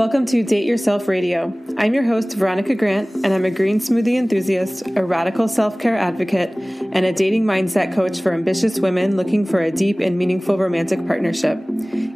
Welcome to Date Yourself Radio. I'm your host, Veronica Grant, and I'm a green smoothie enthusiast, a radical self care advocate, and a dating mindset coach for ambitious women looking for a deep and meaningful romantic partnership.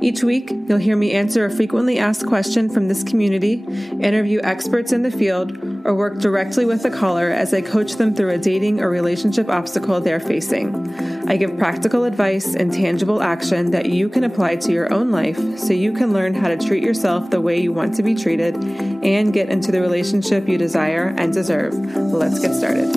Each week, you'll hear me answer a frequently asked question from this community, interview experts in the field, or work directly with a caller as I coach them through a dating or relationship obstacle they're facing. I give practical advice and tangible action that you can apply to your own life so you can learn how to treat yourself the way you want to be treated and get into the relationship you desire and deserve. Let's get started.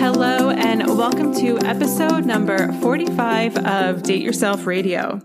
Hello, and welcome to episode number 45 of Date Yourself Radio.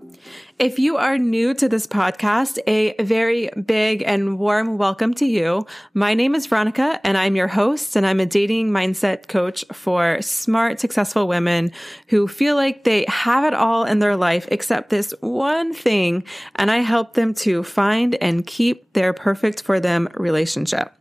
If you are new to this podcast, a very big and warm welcome to you. My name is Veronica and I'm your host and I'm a dating mindset coach for smart, successful women who feel like they have it all in their life except this one thing. And I help them to find and keep their perfect for them relationship.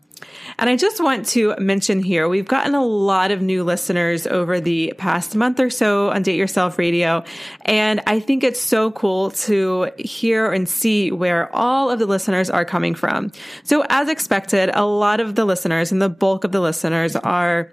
And I just want to mention here, we've gotten a lot of new listeners over the past month or so on Date Yourself Radio. And I think it's so cool to hear and see where all of the listeners are coming from. So as expected, a lot of the listeners and the bulk of the listeners are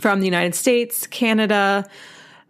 from the United States, Canada,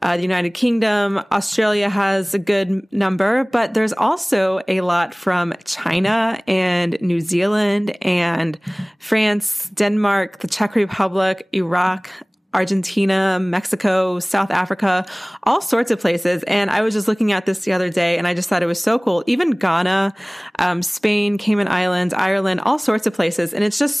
uh, the United Kingdom, Australia has a good number, but there's also a lot from China and New Zealand and France, Denmark, the Czech Republic, Iraq, Argentina, Mexico, South Africa, all sorts of places. And I was just looking at this the other day and I just thought it was so cool. Even Ghana, um, Spain, Cayman Islands, Ireland, all sorts of places. And it's just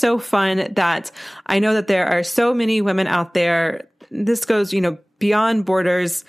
so fun that I know that there are so many women out there. This goes, you know, beyond borders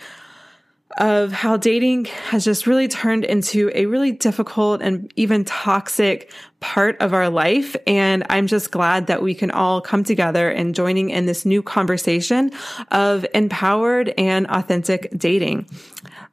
of how dating has just really turned into a really difficult and even toxic part of our life. And I'm just glad that we can all come together and joining in this new conversation of empowered and authentic dating.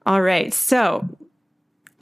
All right. So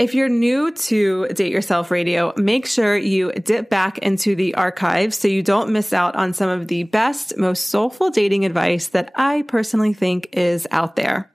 if you're new to Date Yourself Radio, make sure you dip back into the archives so you don't miss out on some of the best, most soulful dating advice that I personally think is out there.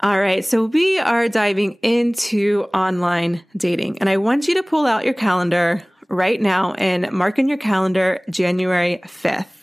All right, so we are diving into online dating, and I want you to pull out your calendar right now and mark in your calendar January 5th.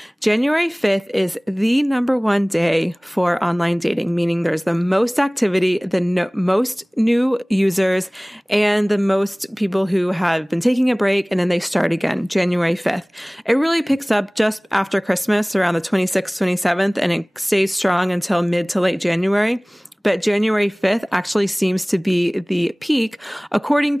January 5th is the number one day for online dating, meaning there's the most activity, the no- most new users, and the most people who have been taking a break and then they start again, January 5th. It really picks up just after Christmas around the 26th, 27th, and it stays strong until mid to late January but January 5th actually seems to be the peak, according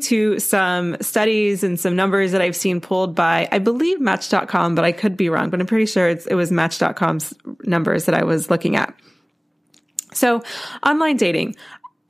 to some studies and some numbers that I've seen pulled by, I believe Match.com, but I could be wrong, but I'm pretty sure it was Match.com's numbers that I was looking at. So, online dating.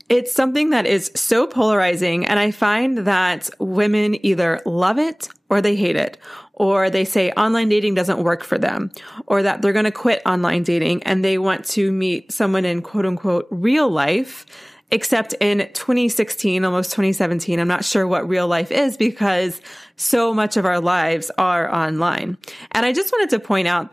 It's something that is so polarizing. And I find that women either love it or they hate it, or they say online dating doesn't work for them, or that they're going to quit online dating and they want to meet someone in quote unquote real life except in 2016, almost 2017. I'm not sure what real life is because so much of our lives are online. And I just wanted to point out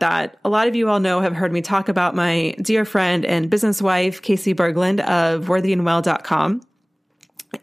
that a lot of you all know have heard me talk about my dear friend and business wife, Casey Berglund of worthyandwell.com.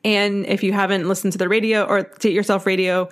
And if you haven't listened to the radio or Date Yourself Radio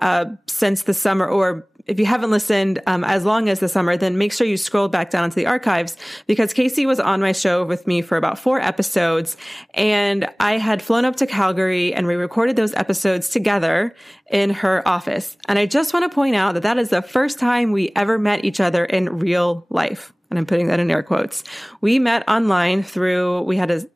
uh, since the summer, or if you haven't listened um, as long as the summer, then make sure you scroll back down into the archives because Casey was on my show with me for about four episodes. And I had flown up to Calgary and we recorded those episodes together in her office. And I just want to point out that that is the first time we ever met each other in real life. And I'm putting that in air quotes. We met online through, we had a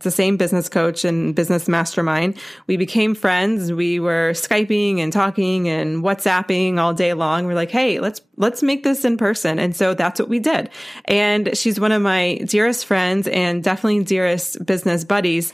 the same business coach and business mastermind. We became friends. We were Skyping and talking and WhatsApping all day long. We're like, Hey, let's, let's make this in person. And so that's what we did. And she's one of my dearest friends and definitely dearest business buddies.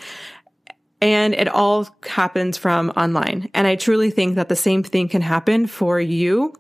And it all happens from online. And I truly think that the same thing can happen for you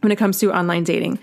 when it comes to online dating.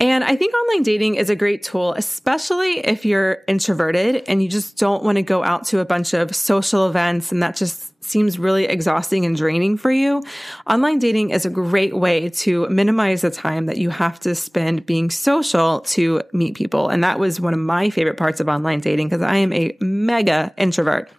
And I think online dating is a great tool, especially if you're introverted and you just don't want to go out to a bunch of social events and that just seems really exhausting and draining for you. Online dating is a great way to minimize the time that you have to spend being social to meet people. And that was one of my favorite parts of online dating because I am a mega introvert.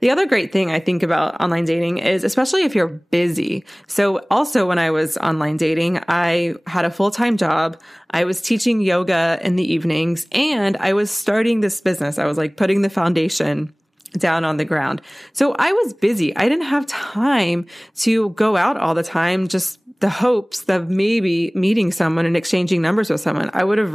The other great thing I think about online dating is especially if you're busy. So also when I was online dating, I had a full-time job. I was teaching yoga in the evenings and I was starting this business. I was like putting the foundation down on the ground. So I was busy. I didn't have time to go out all the time, just the hopes of maybe meeting someone and exchanging numbers with someone. I would have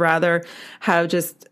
rather have just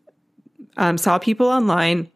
um, saw people online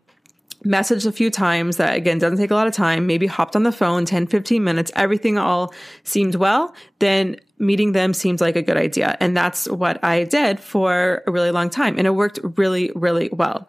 messaged a few times that again doesn't take a lot of time maybe hopped on the phone 10 15 minutes everything all seemed well then meeting them seems like a good idea and that's what i did for a really long time and it worked really really well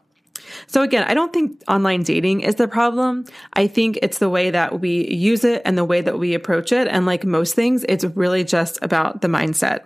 so again, I don't think online dating is the problem. I think it's the way that we use it and the way that we approach it. And like most things, it's really just about the mindset.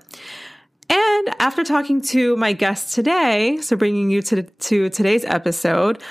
And after talking to my guest today, so bringing you to, to today's episode,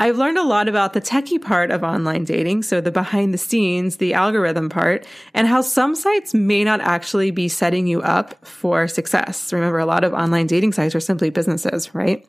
I've learned a lot about the techie part of online dating, so the behind the scenes, the algorithm part, and how some sites may not actually be setting you up for success. Remember, a lot of online dating sites are simply businesses, right?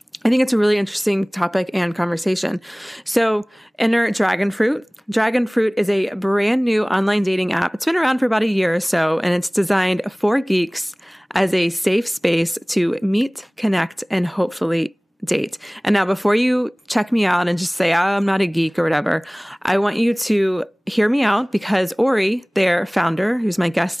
I think it's a really interesting topic and conversation. So, enter Dragon Fruit. Dragon Fruit is a brand new online dating app. It's been around for about a year or so, and it's designed for geeks as a safe space to meet, connect, and hopefully date. And now before you check me out and just say, oh, I'm not a geek or whatever, I want you to hear me out because Ori, their founder, who's my guest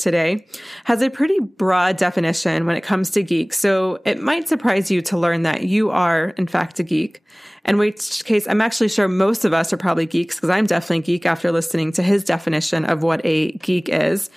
today, has a pretty broad definition when it comes to geek. So it might surprise you to learn that you are, in fact, a geek. In which case, I'm actually sure most of us are probably geeks because I'm definitely geek after listening to his definition of what a geek is.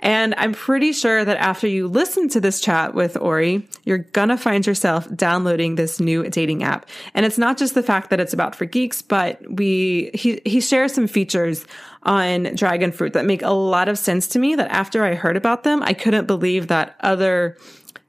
And I'm pretty sure that after you listen to this chat with Ori, you're gonna find yourself downloading this new dating app. And it's not just the fact that it's about for geeks, but we, he, he shares some features on Dragon Fruit that make a lot of sense to me that after I heard about them, I couldn't believe that other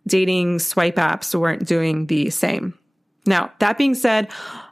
dating swipe apps weren't doing the same. Now, that being said,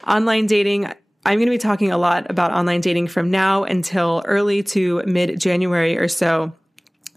online dating, I'm going to be talking a lot about online dating from now until early to mid January or so.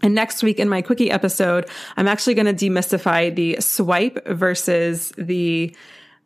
And next week in my quickie episode, I'm actually going to demystify the swipe versus the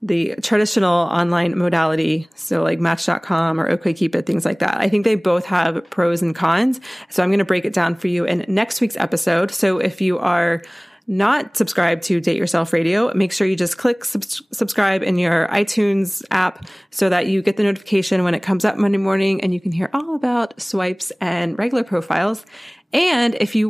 the traditional online modality. So like match.com or OkCupid, things like that. I think they both have pros and cons. So I'm going to break it down for you in next week's episode. So if you are not subscribed to Date Yourself Radio, make sure you just click sub- subscribe in your iTunes app so that you get the notification when it comes up Monday morning and you can hear all about swipes and regular profiles. And if you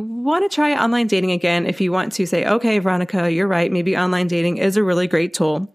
want to try online dating again, if you want to say, okay, Veronica, you're right, maybe online dating is a really great tool,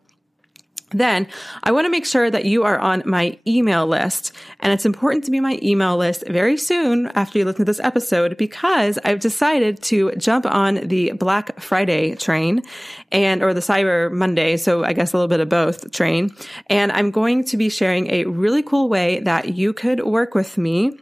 then I want to make sure that you are on my email list. And it's important to be my email list very soon after you listen to this episode because I've decided to jump on the Black Friday train and, or the Cyber Monday. So I guess a little bit of both train. And I'm going to be sharing a really cool way that you could work with me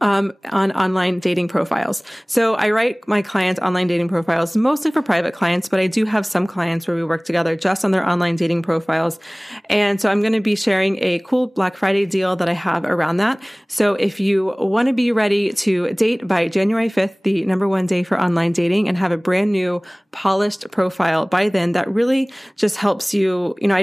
um, on online dating profiles. So I write my clients online dating profiles mostly for private clients, but I do have some clients where we work together just on their online dating profiles. And so I'm going to be sharing a cool Black Friday deal that I have around that. So if you want to be ready to date by January 5th, the number one day for online dating and have a brand new polished profile by then, that really just helps you. You know, I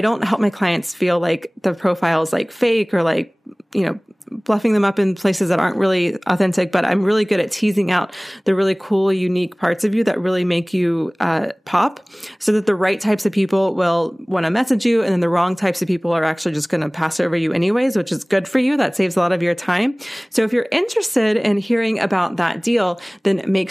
don't help my clients feel like the profile is like fake or like, you know, bluffing them up in places that aren't really authentic, but I'm really good at teasing out the really cool, unique parts of you that really make you uh, pop so that the right types of people will want to message you and then the wrong types of people are actually just going to pass over you anyways, which is good for you. That saves a lot of your time. So if you're interested in hearing about that deal, then make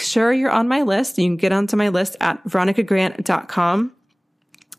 sure you're on my list. You can get onto my list at veronicagrant.com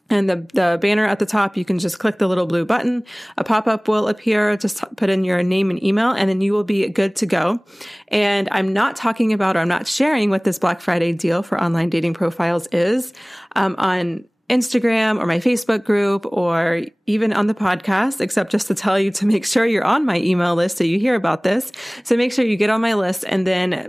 and the, the banner at the top, you can just click the little blue button. A pop up will appear. Just put in your name and email, and then you will be good to go. And I'm not talking about or I'm not sharing what this Black Friday deal for online dating profiles is um, on Instagram or my Facebook group or even on the podcast, except just to tell you to make sure you're on my email list so you hear about this. So make sure you get on my list and then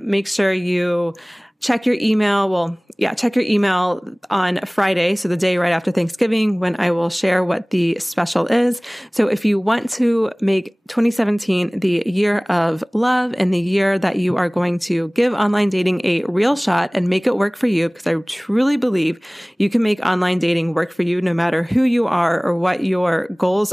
make sure you check your email. Well, yeah, check your email on Friday. So the day right after Thanksgiving when I will share what the special is. So if you want to make 2017 the year of love and the year that you are going to give online dating a real shot and make it work for you, because I truly believe you can make online dating work for you no matter who you are or what your goals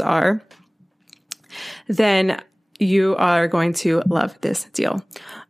are, then you are going to love this deal.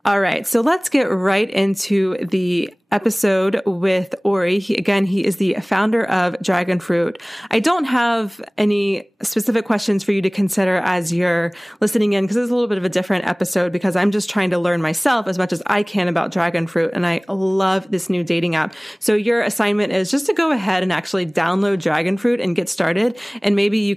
All right. So let's get right into the episode with Ori. He, again, he is the founder of Dragon Fruit. I don't have any specific questions for you to consider as you're listening in because it's a little bit of a different episode because I'm just trying to learn myself as much as I can about Dragon Fruit. And I love this new dating app. So your assignment is just to go ahead and actually download Dragon Fruit and get started. And maybe you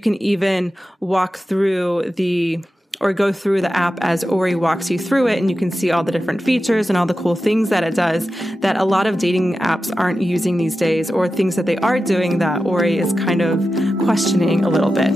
can even walk through the or go through the app as Ori walks you through it and you can see all the different features and all the cool things that it does that a lot of dating apps aren't using these days or things that they are doing that Ori is kind of questioning a little bit.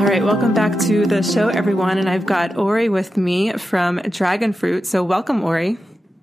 All right, welcome back to the show, everyone. And I've got Ori with me from Dragon Fruit. So, welcome, Ori.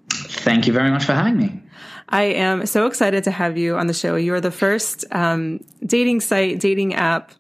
Thank you very much for having me. I am so excited to have you on the show. You are the first um, dating site, dating app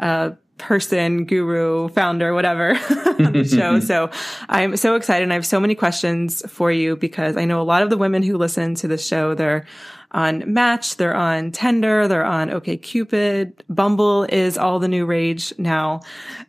uh, person, guru, founder, whatever on the show. so I'm so excited and I have so many questions for you because I know a lot of the women who listen to the show, they're on Match, they're on Tinder, they're on OK Cupid. Bumble is all the new rage now.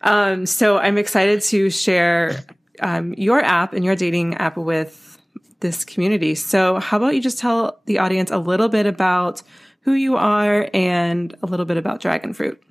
Um, so I'm excited to share um, your app and your dating app with this community. So how about you just tell the audience a little bit about who you are and a little bit about Dragon Fruit?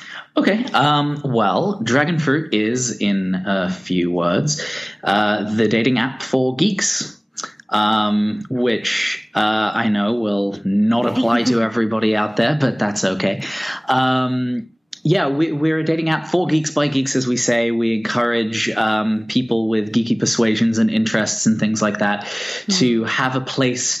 Okay. Um, well, Dragon Fruit is, in a few words, uh, the dating app for geeks. Um, which uh, I know will not apply to everybody out there, but that's okay. Um, yeah, we, are a dating app for geeks by geeks, as we say. We encourage um, people with geeky persuasions and interests and things like that mm-hmm. to have a place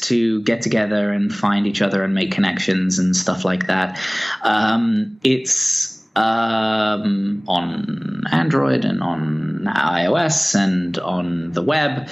to get together and find each other and make connections and stuff like that. Um, it's um, on Android and on iOS and on the web.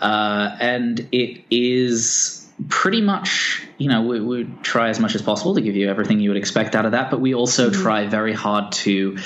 Uh, and it is pretty much, you know, we, we, try as much as possible to give you everything you would expect out of that, but we also mm-hmm. try very hard to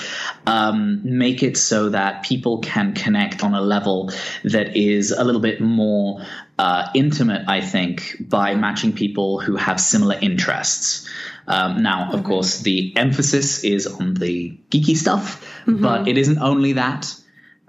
um, make it so that people can connect on a level that is a little bit more uh, intimate, I think, by matching people who have similar interests. Um, now, of course, the emphasis is on the geeky stuff, mm-hmm. but it isn't only that.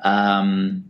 Um,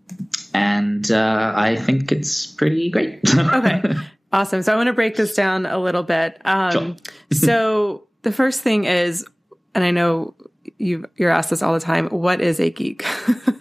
and uh, I think it's pretty great. okay, awesome. So I want to break this down a little bit. Um, sure. so the first thing is, and I know you you're asked this all the time. What is a geek,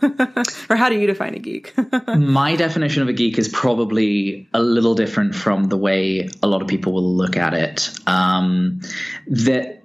or how do you define a geek? My definition of a geek is probably a little different from the way a lot of people will look at it. Um, that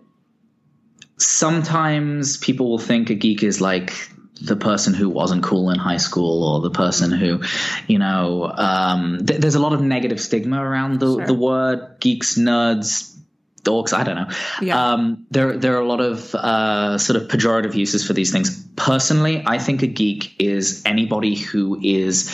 sometimes people will think a geek is like the person who wasn't cool in high school or the person who, you know, um, th- there's a lot of negative stigma around the, Sure. the word geeks, nerds, dorks. I don't know. Yeah. Um, there, there are a lot of uh, sort of pejorative uses for these things. Personally, I think a geek is anybody who is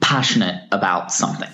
passionate about something.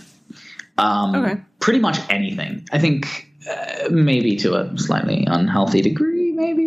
Um, Okay. Pretty much anything. I think uh, maybe to a slightly unhealthy degree,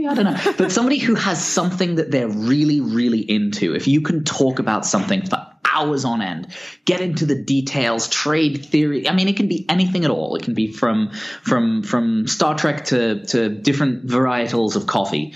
maybe I don't know. But somebody who has something that they're really, really into. If you can talk about something for hours on end, get into the details, trade theory. I mean, it can be anything at all. It can be from from from Star Trek to to different varietals of coffee.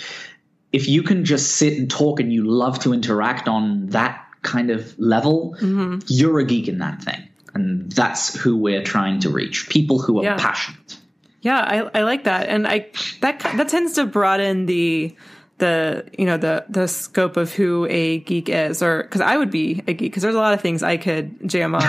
If you can just sit and talk and you love to interact on that kind of level, mm-hmm. you're a geek in that thing. And that's who we're trying to reach. People who are Yeah. passionate. Yeah, I, I like that, and I that that tends to broaden the the you know the the scope of who a geek is, or because I would be a geek because there's a lot of things I could jam on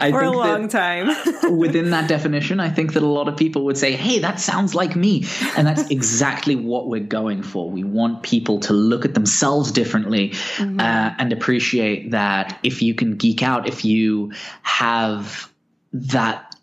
I for a long time. within that definition, I think that a lot of people would say, hey, that sounds like me. And that's exactly what we're going for. We want people to look at themselves differently Mm-hmm. uh, and appreciate that if you can geek out, if you have that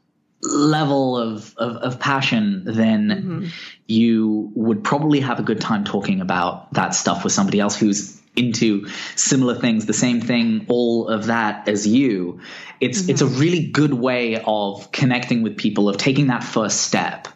level of, of, of passion, then Mm-hmm. you would probably have a good time talking about that stuff with somebody else who's into similar things, the same thing, all of that as you. It's it's a really good way of connecting with people, of taking that first step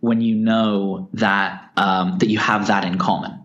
when you know that um, that you have that in common.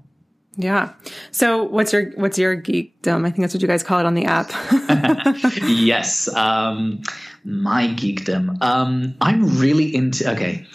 yeah. So what's your what's your geekdom? I think that's what you guys call it on the app. yes, um, my geekdom. Um, I'm really into. Okay,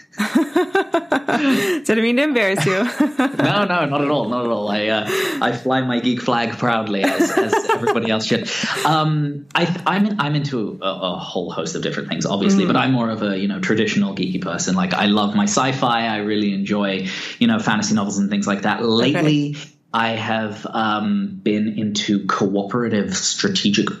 Didn't mean to embarrass you. no, no, not at all, not at all. I uh, I fly my geek flag proudly, as, as everybody else should. Um, I, I'm in, I'm into a, a whole host of different things, obviously, but I'm more of a you know traditional geeky person. Like I love my sci-fi. I really enjoy you know fantasy novels and things like that. Lately. I have um, been into cooperative strategic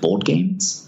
board games,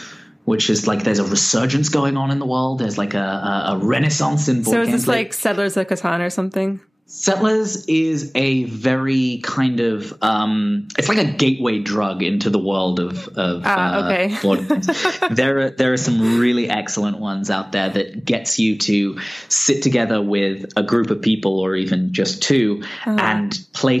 which is like there's a resurgence going on in the world. There's like a, a, a renaissance in board so is this like Settlers of Catan or something? Settlers is a very kind of um, it's like a gateway drug into the world of of Ah, uh, okay. board games. there are there are some really excellent ones out there that gets you to sit together with a group of people or even just 2 Uh-huh. and play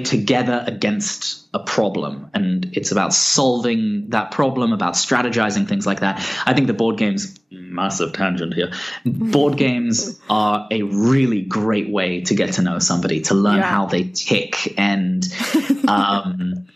together against a problem and it's about solving that problem about strategizing things like that i think the board games massive tangent here board games are a really great way to get to know somebody to learn Yeah. how they tick and um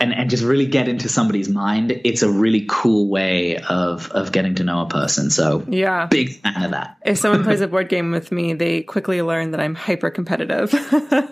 and and just really get into somebody's mind it's a really cool way of of getting to know a person so Yeah. big fan of that If someone plays a board game with me, they quickly learn that I'm hyper competitive.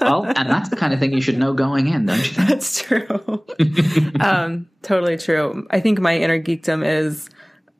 well and that's the kind of thing you should know going in don't you think That's true. um, totally true. I think my inner geekdom is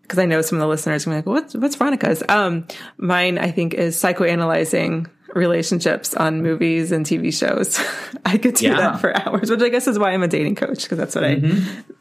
because I know some of the listeners are be like, what's what's Veronica's? Um, mine I think is psychoanalyzing relationships on movies and TV shows. I could do Yeah. that for hours, which I guess is why I'm a dating coach because that's what I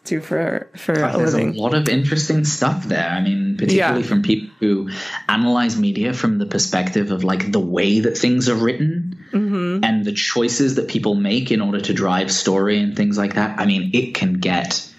do for for a There's a lot of interesting stuff there. I mean, particularly Yeah. from people who analyze media from the perspective of like the way that things are written Mm-hmm. and choices that people make in order to drive story and things like that. I mean, it can get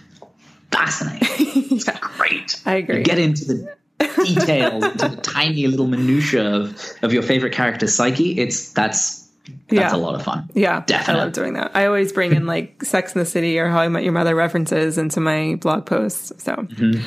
fascinating. It's great. I agree. You get into the details, into the tiny little minutia of, of your favorite character's psyche. It's that's that's Yeah. a lot of fun. Yeah, Definitely. I love doing that. I always bring in like Sex in the City or How I Met Your Mother references into my blog posts. So, mm-hmm.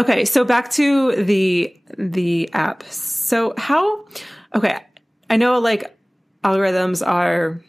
okay, so back to the the app. So how? Okay, I know like algorithms are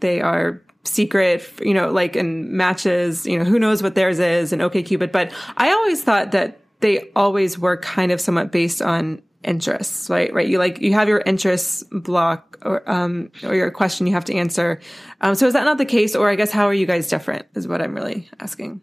they are secret, you know, like in matches, you know, who knows what theirs is and OKCupid. But I always thought that they always were kind of somewhat based on interests, right? Right. You like, you have your interests block or, um, or your question you have to answer. Um, so is that not the case? Or I guess, how are you guys different is what I'm really asking.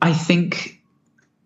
I think.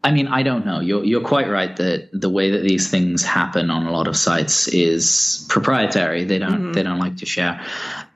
I mean, I don't know. You're you're quite right that the way that these things happen on a lot of sites is proprietary. They don't they don't like to share.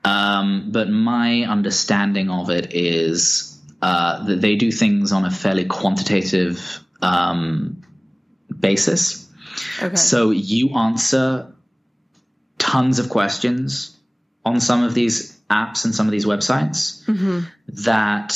Um, but my understanding of it is uh, that they do things on a fairly quantitative um, basis. Okay. So you answer tons of questions on some of these apps and some of these websites that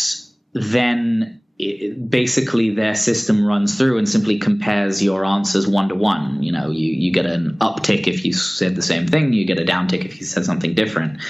then it, basically their system runs through and simply compares your answers one to one. You know, you, you get an uptick if you said the same thing, you get a downtick if you said something different.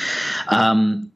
Um,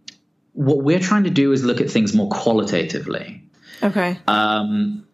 what we're trying to do is look at things more qualitatively Okay. um,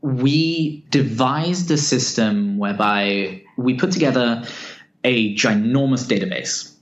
we devised a system whereby we put together a ginormous database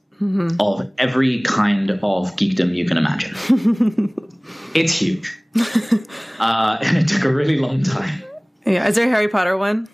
of every kind of geekdom you can imagine. it's huge. uh, and it took a really long time. yeah. Is there a Harry Potter one?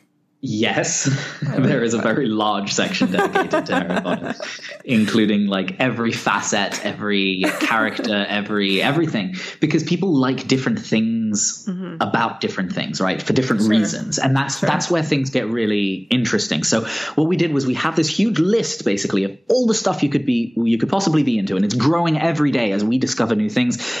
Yes, oh, there is a very large section dedicated to Harry Potter, including like every facet, every character, every everything, because people like different things mm-hmm. about different things, right? For different reasons, and that's that's where things get really interesting. So what we did was we have this huge list, basically, of all the stuff you could be you could possibly be into, and it's growing every day as we discover new things,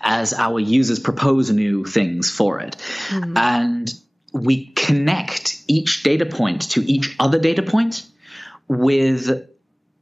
as our users propose new things for it, mm-hmm. and we connect each data point to each other data point with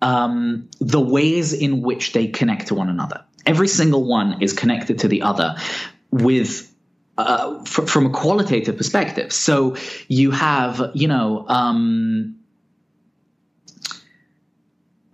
um, the ways in which they connect to one another. Every single one is connected to the other with uh, fr- from a qualitative perspective. So you have, you know, um,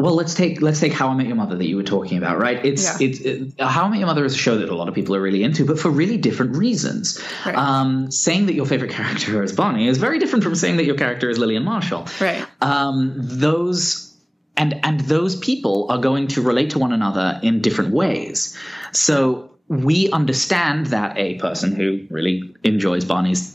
well, let's take let's take How I Met Your Mother that you were talking about, right? It's Yeah. it's it, How I Met Your Mother is a show that a lot of people are really into, but for really different reasons. Right. Um, saying that your favorite character is Barney is very different from saying that your character is Lily and Marshall. Right. Um, those and and those people are going to relate to one another in different ways. So we understand that a person who really enjoys Barney's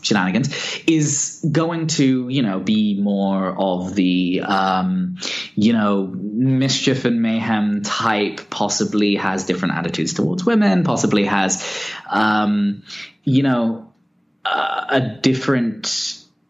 shenanigans is going to, you know, be more of the, um, you know, mischief and mayhem type. Possibly has different attitudes towards women. Possibly has, um, you know, uh, a different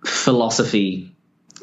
philosophy,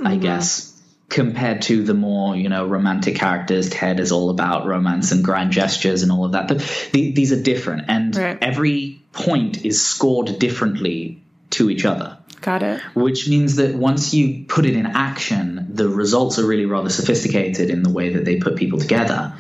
I guess compared to the more you know romantic characters ted is all about romance and grand gestures and all of that but the, these are different and Right. every point is scored differently to each other Got it. which means that once you put it in action the results are really rather sophisticated in the way that they put people together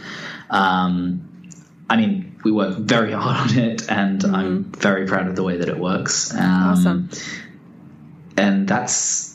um, i mean we work very hard on it and i'm very proud of the way that it works um, Awesome. and that's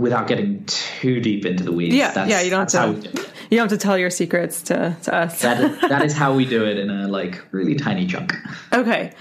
without getting too deep into the weeds. Yeah. that's, yeah. You don't that's how we have to. You don't have to tell your secrets to to us. That is, that is how we do it in a like really tiny chunk. Okay,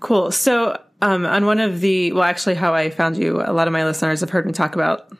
cool. So, um, on one of the, well, actually, how I found you, a lot of my listeners have heard me talk about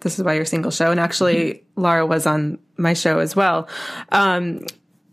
this is why you're single show, and actually, Laura was on my show as well. Um,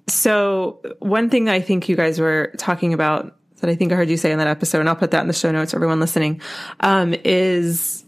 so one thing I think you guys were talking about that I think I heard you say in that episode, and I'll put that in the show notes for everyone listening, um, is,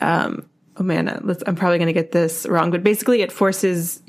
um, oh man, uh, let's, I'm probably going to get this wrong, but basically, it forces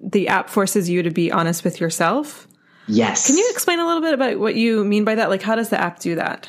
the app forces you to be honest with yourself. Yes. Can you explain a little bit about what you mean by that? Like, how does the app do that?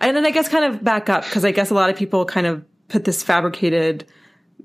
And then I guess kind of back up because I guess a lot of people kind of put this fabricated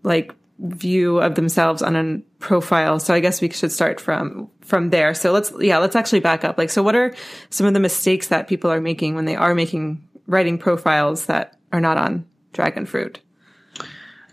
like view of themselves on a profile. So I guess we should start from from there. So let's yeah, let's actually back up. Like, so what are some of the mistakes that people are making when they are making writing profiles that are not on Dragon Fruit?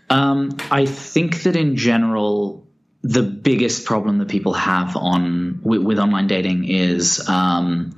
Um, I think that in general, the biggest problem that people have on with, with online dating is, um,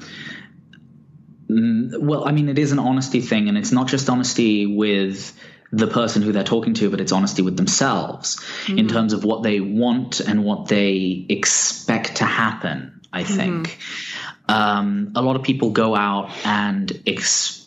well, I mean, it is an honesty thing, and it's not just honesty with the person who they're talking to, but it's honesty with themselves in terms of what they want and what they expect to happen. I think um, a lot of people go out and expect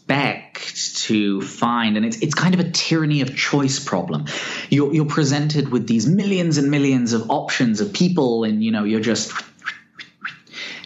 to find, and it's it's kind of a tyranny of choice problem. You're you're presented with these millions and millions of options of people, and you know you're just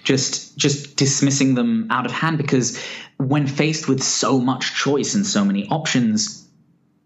just just dismissing them out of hand because when faced with so much choice and so many options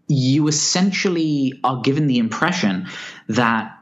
you essentially are given the impression that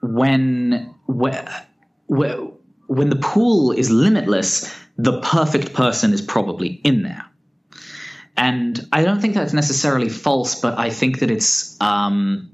when when the pool is limitless the perfect person is probably in there and i don't think that's necessarily false but i think that it's um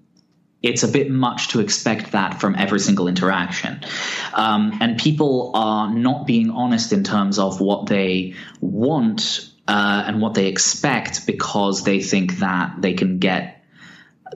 it's a bit much to expect that from every single interaction. Um, and people are not being honest in terms of what they want uh, and what they expect because they think that they can get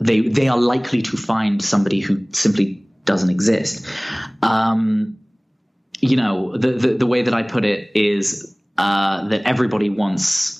they they are likely to find somebody who simply doesn't exist. Um, you know, the, the, the way that I put it is uh, that everybody wants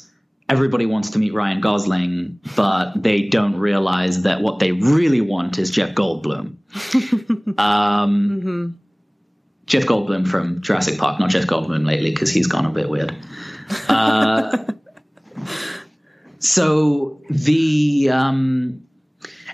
everybody wants to meet Ryan Gosling, but they don't realize that what they really want is Jeff Goldblum. um, mm-hmm. Jeff Goldblum from Jurassic Park, not Jeff Goldblum lately because he's gone a bit weird. Uh, so the um,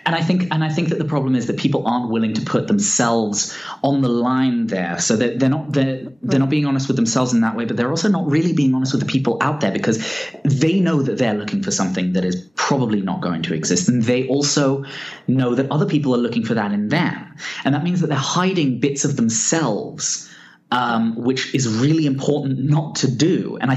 and I think and I think that the problem is that people aren't willing to put themselves on the line there. So that they're not they're they're not being honest with themselves in that way, but they're also not really being honest with the people out there because they know that they're looking for something that is probably not going to exist. And they also know that other people are looking for that in them. And that means that they're hiding bits of themselves. Um, which is really important not to do. And I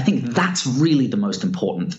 think that's really the most important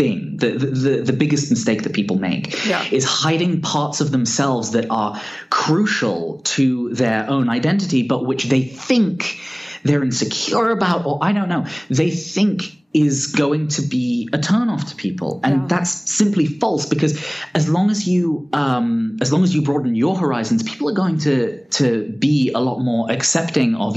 thing, the, the, the biggest mistake that people make yeah. is hiding parts of themselves that are crucial to their own identity, but which they think they're insecure about, or I don't know, they think is going to be a turnoff to people, and yeah. that's simply false. Because as long as you, um, as long as you broaden your horizons, people are going to to be a lot more accepting of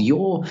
your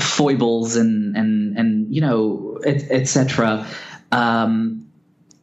foibles and and and you know etc. Et um,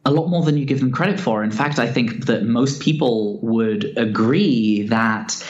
a lot more than you give them credit for. In fact, I think that most people would agree that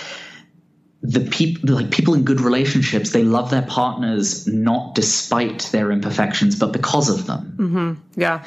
the people like people in good relationships they love their partners not despite their imperfections but because of them mm-hmm. yeah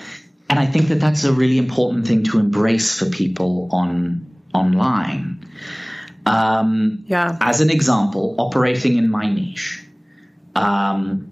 and i think that that's a really important thing to embrace for people on online um, yeah as an example operating in my niche um,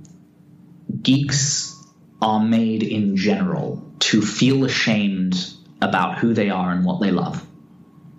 geeks are made in general to feel ashamed about who they are and what they love.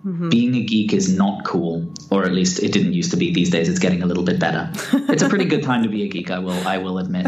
Mm-hmm. Being a geek is not cool, or at least it didn't used to be. These days, it's getting a little bit better. it's a pretty good time to be a geek, I will, I will admit.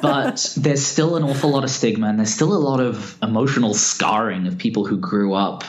but there's still an awful lot of stigma, and there's still a lot of emotional scarring of people who grew up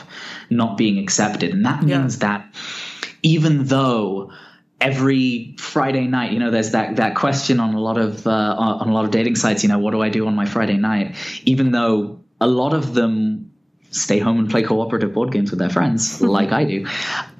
not being accepted, and that means yeah. that even though every Friday night, you know, there's that that question on a lot of uh, on a lot of dating sites. You know, what do I do on my Friday night? Even though a lot of them stay home and play cooperative board games with their friends, like I do,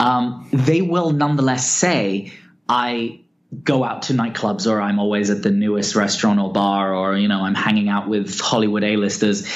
um, they will nonetheless say, "I." go out to nightclubs or I'm always at the newest restaurant or bar or you know I'm hanging out with Hollywood A-listers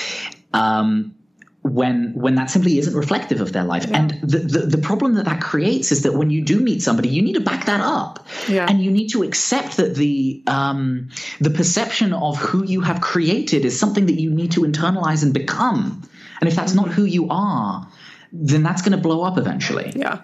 um, when when that simply isn't reflective of their life. Yeah. And the, the, the problem that that creates is that when you do meet somebody, you need to back that up, yeah. and you need to accept that the um, the perception of who you have created is something that you need to internalize and become. And if that's not who you are, then that's going to blow up eventually. Yeah.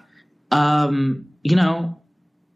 Um, you know,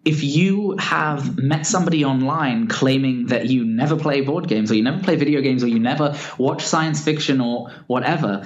if you have met somebody online claiming that you never play board games or you never play video games or you never watch science fiction or whatever,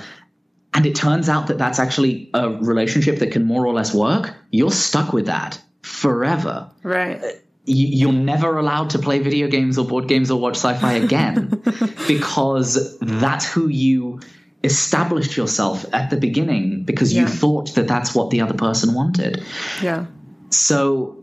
and it turns out that that's actually a relationship that can more or less work, you're stuck with that forever. Right. Uh, you're never allowed to play video games or board games or watch sci-fi again because that's who you established yourself at the beginning because yeah. you thought that that's what the other person wanted. Yeah. So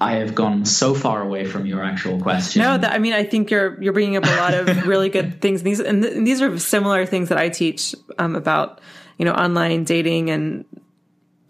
I have gone so far away from your actual question. No, that, I mean, I think you're you're bringing up a lot of really good things. These and, th- and these are similar things that I teach um, about, you know, online dating and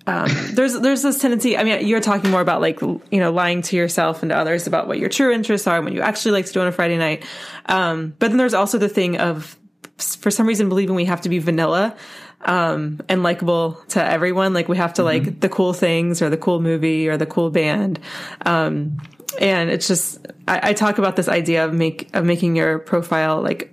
um, there's there's this tendency. I mean, you're talking more about like you know lying to yourself and to others about what your true interests are and what you actually like to do on a Friday night. Um, but then there's also the thing of for some reason believing we have to be vanilla um, and likable to everyone. Like we have to mm-hmm. like the cool things or the cool movie or the cool band. Um, and it's just I, I, talk about this idea of make of making your profile like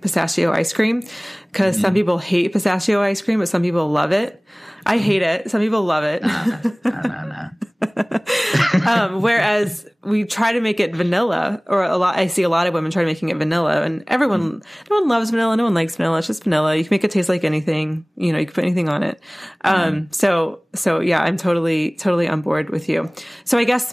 pistachio ice cream because mm-hmm. some people hate pistachio ice cream, but some people love it. I hate it. Some people love it. no, no, no. um, whereas we try to make it vanilla, or a lot. I see a lot of women try to making it vanilla, and everyone, no one loves vanilla, no one likes vanilla. It's just vanilla. You can make it taste like anything. You know, you can put anything on it. Um, so, so yeah, I'm totally, totally on board with you. So I guess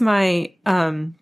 my um,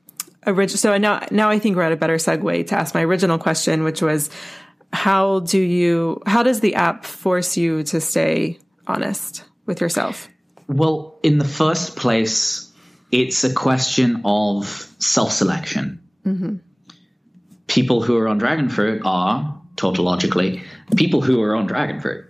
original. So now, now I think we're at a better segue to ask my original question, which was, how do you? How does the app force you to stay honest with yourself? Well, in the first place, it's a question of self selection. Mm-hmm. People who are on dragon fruit are, tautologically, people who are on dragon fruit.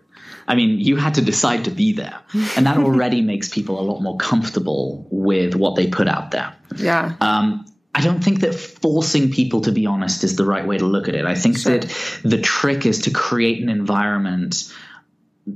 I mean, you had to decide to be there. And that already makes people a lot more comfortable with what they put out there. Yeah. Um, I don't think that forcing people to be honest is the right way to look at it. I think sure. that the trick is to create an environment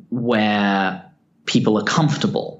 where people are comfortable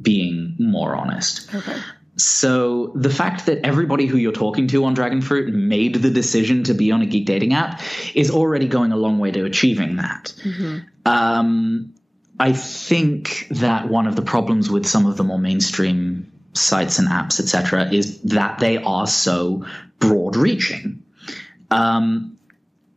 being more honest. Okay. So the fact that everybody who you're talking to on Dragonfruit made the decision to be on a geek dating app is already going a long way to achieving that. Mm-hmm. Um, I think that one of the problems with some of the more mainstream sites and apps, etc., is that they are so broad reaching. Um,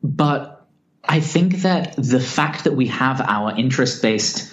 but I think that the fact that we have our interest based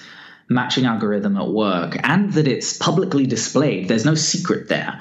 matching algorithm at work and that it's publicly displayed, there's no secret there.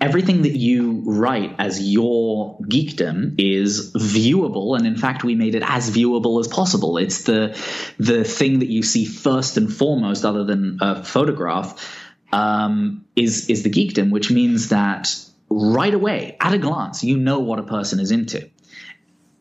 Everything that you write as your geekdom is viewable, and in fact, we made it as viewable as possible. It's the the thing that you see first and foremost, other than a photograph, um, is is the geekdom, which means that right away, at a glance, you know what a person is into,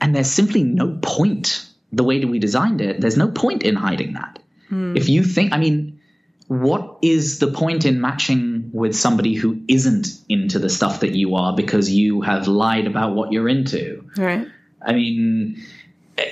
and there's simply no point. The way that we designed it, there's no point in hiding that. Hmm. If you think, I mean, what is the point in matching with somebody who isn't into the stuff that you are because you have lied about what you're into? Right. I mean,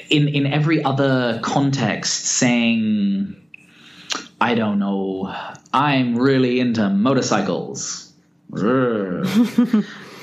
in in every other context, saying I don't know, I'm really into motorcycles.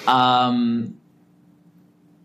um,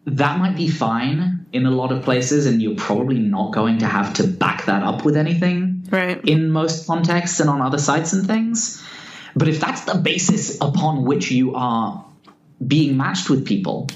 that might be fine in a lot of places, and you're probably not going to have to back that up with anything right. in most contexts and on other sites and things. But if that's the basis upon which you are being matched with people,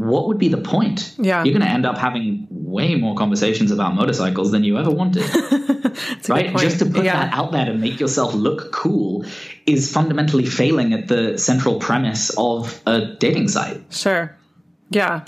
what would be the point? Yeah. You're going to end up having way more conversations about motorcycles than you ever wanted. right? Just to put yeah. that out there to make yourself look cool is fundamentally failing at the central premise of a dating site. Sure. Yeah.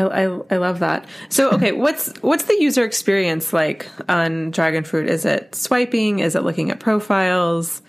I, I, I love that. So okay, what's what's the user experience like on Dragon Fruit? Is it swiping? Is it looking at profiles?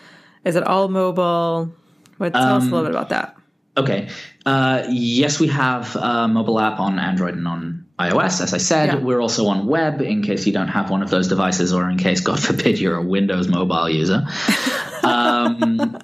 Is it all mobile? What, tell um, us a little um, bit about that. Okay. Uh, yes, we have a mobile app on Android and on iOS. As I said, yeah. we're also on web in case you don't have one of those devices, or in case, God forbid, you're a Windows mobile user. Um,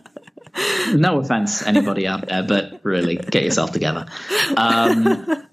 no offense, anybody out there, but really, get yourself together. Um,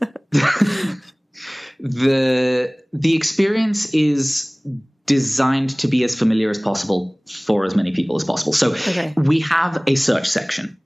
the the experience is designed to be as familiar as possible for as many people as possible. So okay. we have a search section,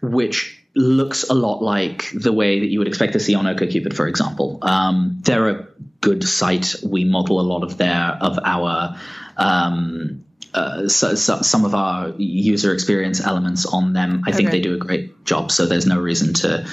which looks a lot like the way that you would expect to see on OkCupid, for example. Um, they're a good site. We model a lot of their of our um, uh, so, so some of our user experience elements on them. I think okay. they do a great job. So there's no reason to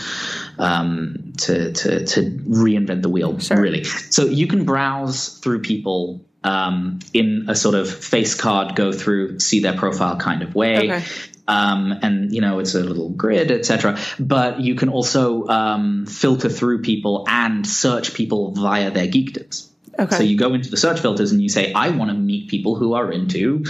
um, to, to to reinvent the wheel. Sure. Really. So you can browse through people um, in a sort of face card, go through, see their profile kind of way. Okay. Um, and you know it's a little grid, etc. But you can also um, filter through people and search people via their geekdoms. Okay. So you go into the search filters and you say, I want to meet people who are into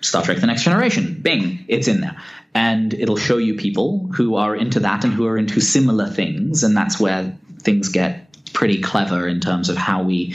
Star Trek The Next Generation. Bing, it's in there. And it'll show you people who are into that and who are into similar things. And that's where things get pretty clever in terms of how we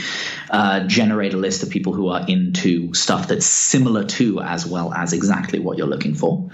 uh, generate a list of people who are into stuff that's similar to as well as exactly what you're looking for.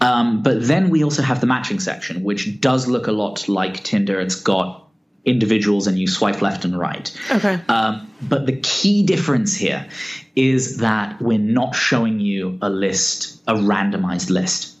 Um, but then we also have the matching section, which does look a lot like Tinder. It's got individuals and you swipe left and right. Okay. Um, but the key difference here is that we're not showing you a list, a randomized list.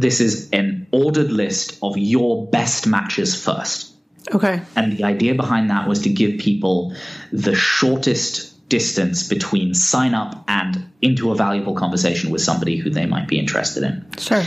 This is an ordered list of your best matches first. Okay. And the idea behind that was to give people the shortest distance between sign up and into a valuable conversation with somebody who they might be interested in. Sure.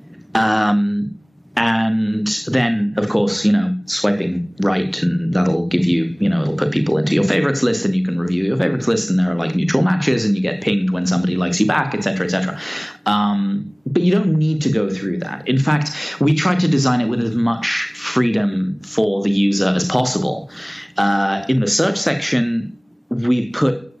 Um, and then of course you know swiping right and that'll give you you know it'll put people into your favorites list and you can review your favorites list and there are like mutual matches and you get pinged when somebody likes you back etc etc um, but you don't need to go through that. In fact we try to design it with as much freedom for the user as possible. Uh, in the search section we put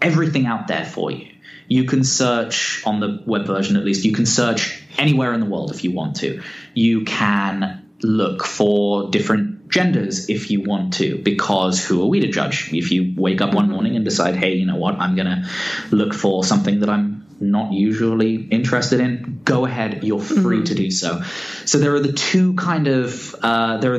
everything out there for you. You can search on the web version, at least. You can search anywhere in the world if you want to. You can look for different genders if you want to, because who are we to judge? If you wake up one morning and decide, hey, you know what, I'm going to look for something that I'm not usually interested in, go ahead. You're free mm-hmm. to do so. So there are the two kind of uh, there are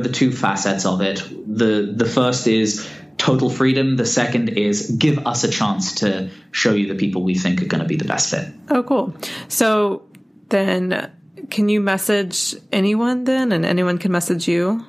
the two facets of it. The the first is total freedom. The second is give us a chance to show you the people we think are going to be the best fit. Oh, cool. So then, can you message anyone then, and anyone can message you?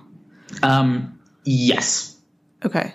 Um, yes. Okay.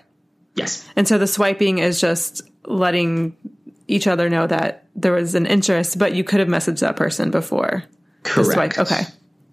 Yes. And so the swiping is just letting each other know that there was an interest, but you could have messaged that person before. Correct. Okay.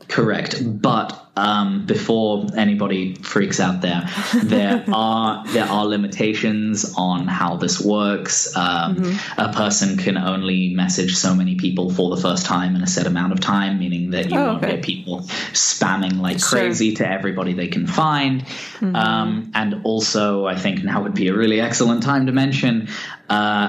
Correct. But um, before anybody freaks out there, there are there are limitations on how this works. Um, mm-hmm. A person can only message so many people for the first time in a set amount of time, meaning that you oh, won't okay. get people spamming like sure. crazy to everybody they can find. Mm-hmm. Um, and also, I think now would be a really excellent time to mention uh,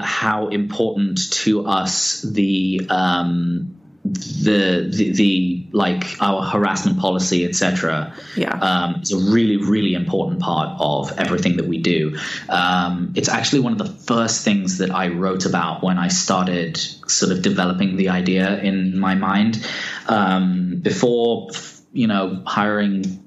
how important to us the um, the, the, the like our harassment policy, etc. Yeah, um, is a really really important part of everything that we do. Um, it's actually one of the first things that I wrote about when I started sort of developing the idea in my mind. Um, before you know hiring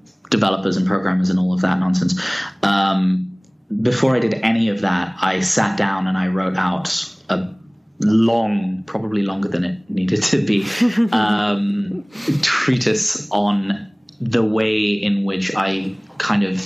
developers and programmers and all of that nonsense. Um, before I did any of that, I sat down and I wrote out a long, probably longer than it needed to be, um, treatise on the way in which I kind of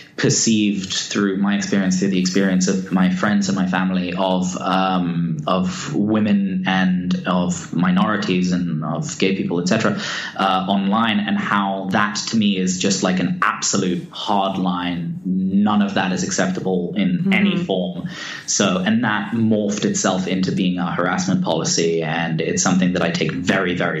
perceived through my experience, through the experience of my friends and my family, of um, of women and of minorities and of gay people, etc., uh, online, and how that to me is just like an absolute hard line. None of that is acceptable in mm-hmm. any form. So, and that morphed itself into being a harassment policy, and it's something that I take very, very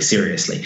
seriously.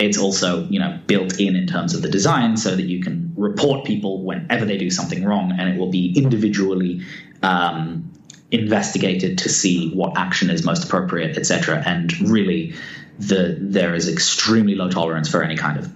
It's also, you know, built in in terms of the design so that you can report people whenever they do something wrong, and it will be individually um, investigated to see what action is most appropriate, etc. And really, the there is extremely low tolerance for any kind of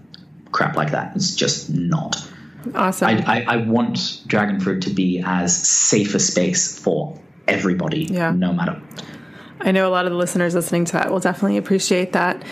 crap like that. It's just not. Awesome. I, I, I want Dragonfruit to be as safe a space for everybody, yeah. no matter. I know a lot of the listeners listening to that will definitely appreciate that.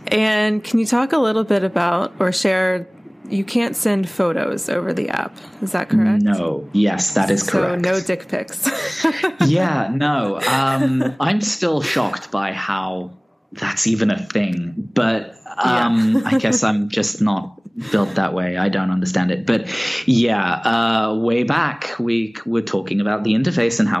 And can you talk a little bit about or share you can't send photos over the app. Is that correct? No. Yes, that is correct. So no dick pics. yeah, no. Um, I'm still shocked by how that's even a thing. But um, yeah. I guess I'm just not built that way. I don't understand it. But yeah, uh, way back we were talking about the interface and how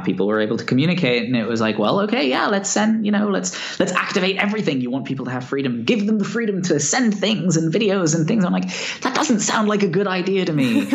people were able to communicate, and it was like, well, okay, yeah, let's send, you know, let's let's activate everything. You want people to have freedom, give them the freedom to send things and videos and things. I'm like, that doesn't sound like a good idea to me.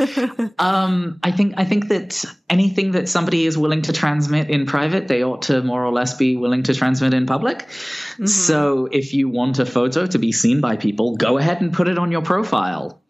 um, I think I think that anything that somebody is willing to transmit in private, they ought to more or less be willing to transmit in public. Mm-hmm. So if you want a photo to be seen by people, go ahead and put it on your profile.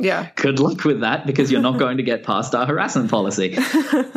Yeah. Good luck with that because you're not going to get past our harassment policy.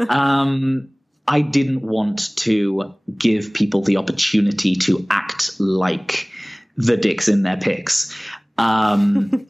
Um, I didn't want to give people the opportunity to act like the dicks in their pics. Um,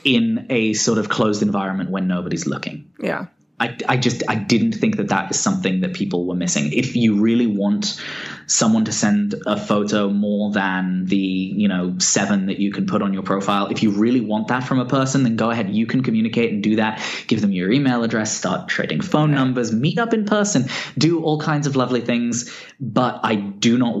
in a sort of closed environment when nobody's looking. Yeah. I, I just I didn't think that that is something that people were missing. If you really want someone to send a photo more than the you know seven that you can put on your profile, if you really want that from a person, then go ahead. You can communicate and do that. Give them your email address, start trading phone numbers, meet up in person, do all kinds of lovely things. But I do not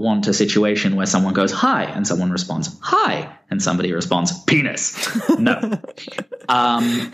want a situation where someone goes hi and someone responds hi and somebody responds penis. No, um,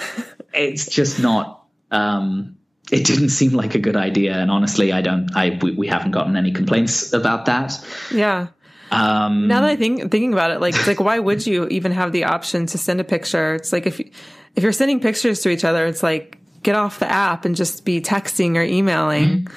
it's just not um, it didn't seem like a good idea, and honestly, I don't. I we, we haven't gotten any complaints about that. Yeah. Um, now that I think thinking about it, like like why would you even have the option to send a picture? It's like if if you're sending pictures to each other, it's like get off the app and just be texting or emailing.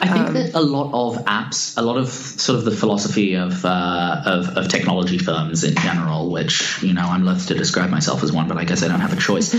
I think um, that a lot of apps, a lot of sort of the philosophy of, uh, of, of technology firms in general, which you know I'm loath to describe myself as one, but I guess I don't have a choice,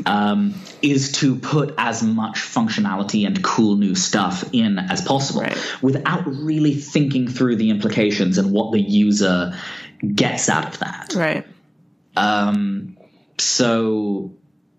um, is to put as much functionality and cool new stuff in as possible right. without really thinking through the implications and what the user gets out of that. Right. Um, so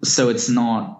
so it's not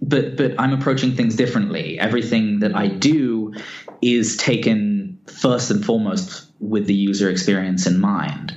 but but I'm approaching things differently. Everything that I do is taken first and foremost with the user experience in mind.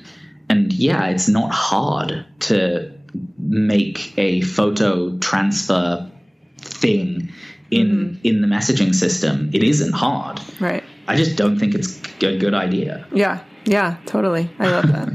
And yeah, it's not hard to make a photo transfer thing in mm-hmm. in the messaging system. It isn't hard. Right. I just don't think it's a good idea. Yeah. Yeah, totally. I love that.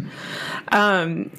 um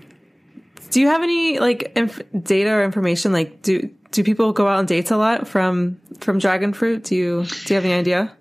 do you have any like inf- data or information like do do people go out on dates a lot from from dragon fruit? Do you do you have any idea?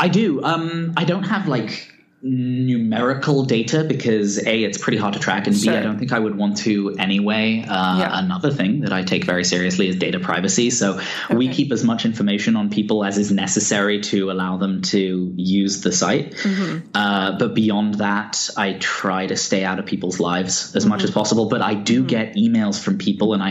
I do. Um, I don't have like numerical data because a it's pretty hard to track and sure. b I don't think I would want to anyway. Uh, yeah. Another thing that I take very seriously is data privacy. So okay. we keep as much information on people as is necessary to allow them to use the site. Mm-hmm. Uh, but beyond that, I try to stay out of people's lives as mm-hmm. much as possible. But I do mm-hmm. get emails from people, and I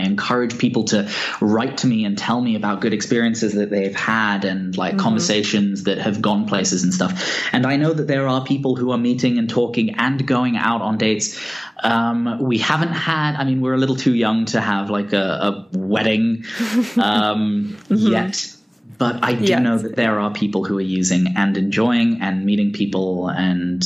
encourage people to write to me and tell me about good experiences that they've had and like mm-hmm. conversations that have gone places and stuff. And I know that there are people people who are meeting and talking and going out on dates. Um, we haven't had, I mean, we're a little too young to have like a, a wedding um, mm-hmm. yet. But I do yes. know that there are people who are using and enjoying and meeting people, and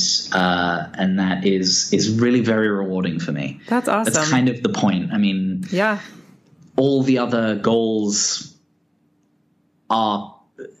uh, and that is is really very rewarding for me. That's awesome. That's kind of the point. I mean, yeah, all the other goals are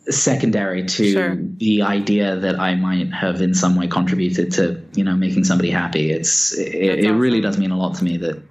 secondary to sure. the idea that I might have in some way contributed to you know making somebody happy. It's it, it awesome. really does mean a lot to me that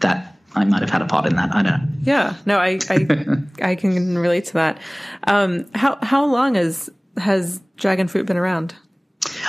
that I might have had a part in that. I don't know. Yeah, no, I I, I can relate to that. Um, how how long has has dragon fruit been around?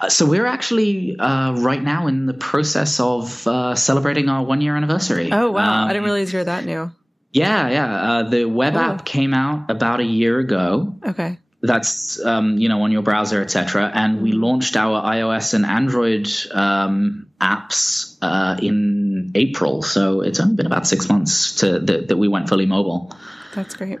Uh, so we're actually uh, right now in the process of uh, celebrating our one year anniversary. Oh wow! Um, I didn't um, realize you're that new. Yeah, yeah. Uh, the web oh. app came out about a year ago. Okay. That's um, you know on your browser, etc. And we launched our iOS and Android um, apps uh, in April, so it's only been about six months to that, that we went fully mobile. That's great.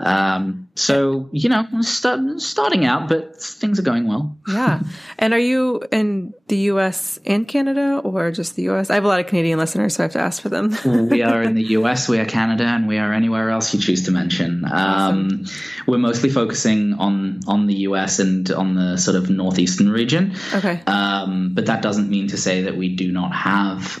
Um, so you know, start, starting out, but things are going well. Yeah. And are you in the U.S. and Canada, or just the U.S.? I have a lot of Canadian listeners, so I have to ask for them. we are in the U.S., we are Canada, and we are anywhere else you choose to mention. Um, awesome. We're mostly focusing on on the U.S. and on the sort of northeastern region. Okay. Um, but that doesn't mean to say that we do not have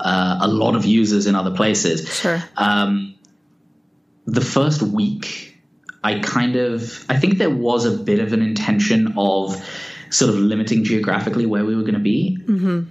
uh, a lot of users in other places. Sure. The first week, I kind of I think there was a bit of an intention of sort of limiting geographically where we were going to be. Mm-hmm.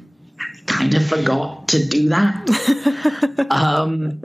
Kind of forgot to do that. um,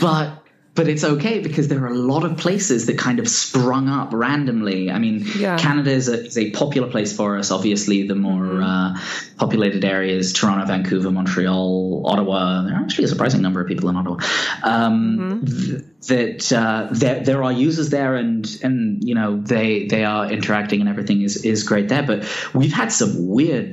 but but it's okay because there are a lot of places that kind of sprung up randomly. I mean, yeah. Canada is a, is a, popular place for us. Obviously, the more mm-hmm. uh, populated areas Toronto, Vancouver, Montreal, Ottawa. There are actually a surprising number of people in Ottawa. Um, mm-hmm. th- that uh, there, there are users there, and and you know they they are interacting and everything is is great there. But we've had some weird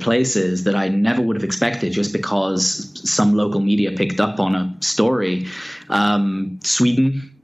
places that I never would have expected just because some local media picked up on a story. Um, Sweden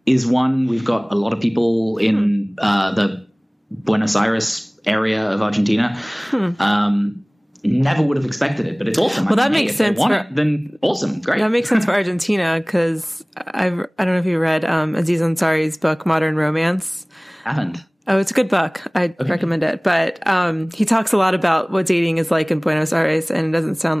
is one. We've got a lot of people in uh, the Buenos Aires area of Argentina. Hmm. Um, never would have expected it, but it's awesome. Well, I that makes sense. For, it, then awesome, great. That makes sense for Argentina because I've I don't know if you read um, Aziz Ansari's book Modern Romance. I haven't. Oh, it's a good book. I okay. recommend it. But um, he talks a lot about what dating is like in Buenos Aires, and it doesn't sound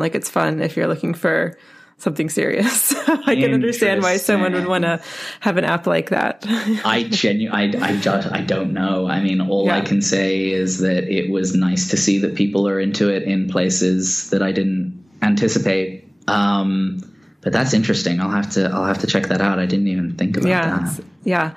like it's fun if you're looking for something serious. I can understand why someone would want to have an app like that. I genuinely, I, I, just, I don't know. I mean, all yeah. I can say is that it was nice to see that people are into it in places that I didn't anticipate. Um, but that's interesting. I'll have to, I'll have to check that out. I didn't even think about yeah, that. Yeah.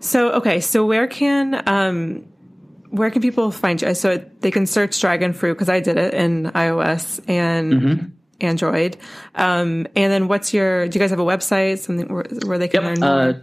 So, okay. So where can, um, where can people find you? So they can search dragon fruit because I did it in iOS and mm-hmm Android. Um, and then what's your, do you guys have a website, something where, where they can yep. learn more? Uh,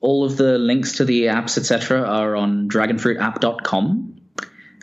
all of the links to the apps, etc., are on dragonfruitapp.com.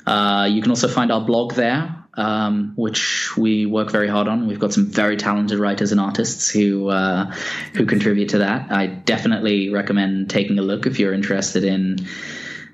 Uh, you can also find our blog there, um, which we work very hard on. We've got some very talented writers and artists who uh, who contribute to that. I definitely recommend taking a look if you're interested in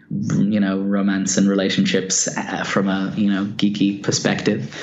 you know romance and relationships uh, from a you know geeky perspective.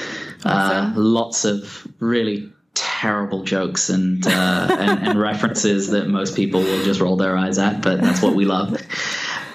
Uh, lots of really terrible jokes and, uh, and, and references that most people will just roll their eyes at, but that's what we love.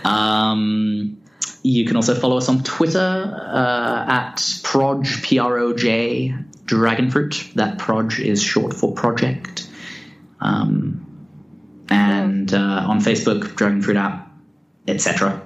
Um, you can also follow us on Twitter uh, at proj p r o j dragonfruit. That proj is short for project. Um, and uh, on Facebook, Dragonfruit app, etc.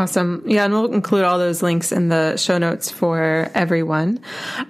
Awesome. Yeah, and we'll include all those links in the show notes for everyone.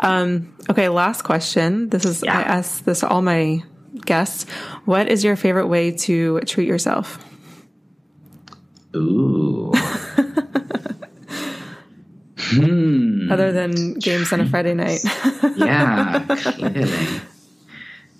Um, okay, last question. This is Yeah. I ask this to all my guests. What is your favorite way to treat yourself? Ooh. hmm. Other than games on a Friday night. yeah, clearly.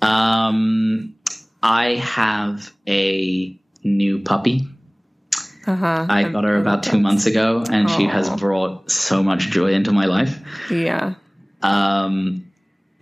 Um, I have a new puppy. Uh-huh. I got her about two months ago, and she has brought so much joy into my life. Yeah. Um,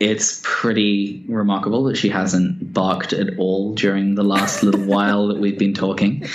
it's pretty remarkable that she hasn't barked at all during the last little while that we've been talking.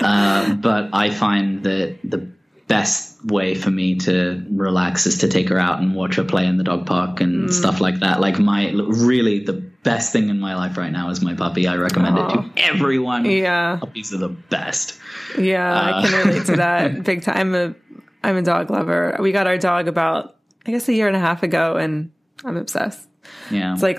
Uh, but I find that the best way for me to relax is to take her out and watch her play in the dog park and stuff like that. Like my really the best thing in my life right now is my puppy. I recommend it to everyone. Yeah. Puppies are the best. Yeah, Uh. I can relate to that big time. I'm a I'm a dog lover. We got our dog about I guess a year and a half ago and I'm obsessed. Yeah, It's like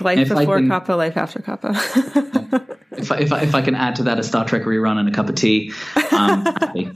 life If before can- Kappa, life after Kappa. If I, if I, if I can add to that a Star Trek rerun and a cup of tea, happy.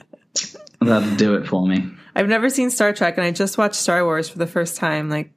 That'll do it for me. I've never seen Star Trek and I just watched Star Wars for the first time like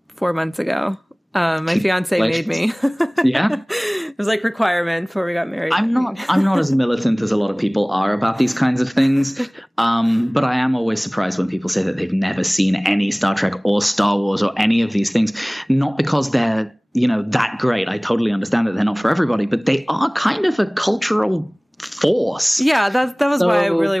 four months ago. Um, my fiance made me. Yeah, it was like requirement before we got married. I'm not. I'm not as militant as a lot of people are about these kinds of things. Um, but I am always surprised when people say that they've never seen any Star Trek or Star Wars or any of these things. Not because they're you know that great. I totally understand that they're not for everybody, but they are kind of a cultural force. Yeah, that that was why I really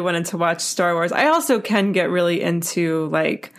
wanted to watch Star Wars. I also can get really into like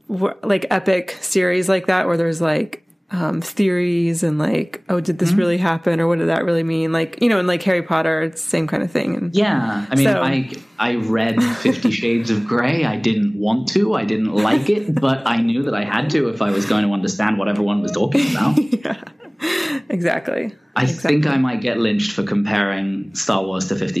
like epic series like that where there's like um theories and like oh did Mm-hmm. this really happen or what did that really mean? Like you know in like Harry Potter it's the same kind of thing. And Yeah, I mean, So- I I read Fifty Shades of Grey. I didn't want to. I didn't like it, but I knew that I had to if I was going to understand what everyone was talking about. exactly I think I might get lynched for comparing Star Wars to Fifty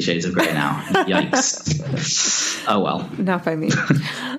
Shades of Grey now. Yikes! Oh well. not by me.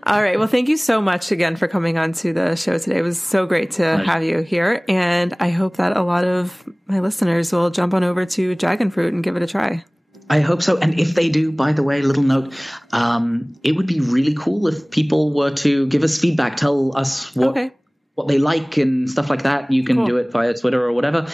All right, well thank you so much again for coming on to the show today. It was so great to have you here and I hope that a lot of my listeners will jump on over to Dragon Fruit and give it a try. I hope so. And if they do, by the way, little note, um, it would be really cool if people were to give us feedback, tell us what Okay. what they like and stuff like that. You can Cool. do it via Twitter or whatever.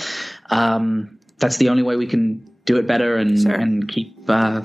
Um, that's the only way we can do it better and Sure. and keep uh,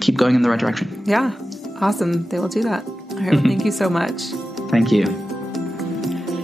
keep going in the right direction. Yeah. Awesome. They will do that. All right. Well, thank you so much. Thank you.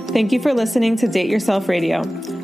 Thank you for listening to Date Yourself Radio.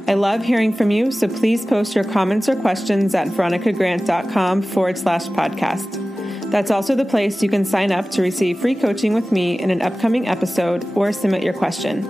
I love hearing from you, so please post your comments or questions at veronicagrant.com forward slash podcast. That's also the place you can sign up to receive free coaching with me in an upcoming episode or submit your question.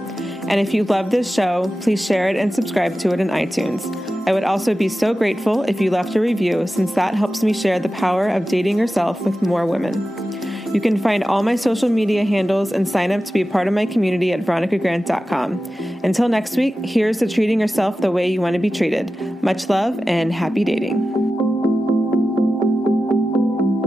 And if you love this show, please share it and subscribe to it in iTunes. I would also be so grateful if you left a review, since that helps me share the power of dating yourself with more women. You can find all my social media handles and sign up to be a part of my community at veronicagrant.com. Until next week, here's to treating yourself the way you want to be treated. Much love and happy dating.